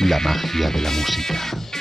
la magia de la música.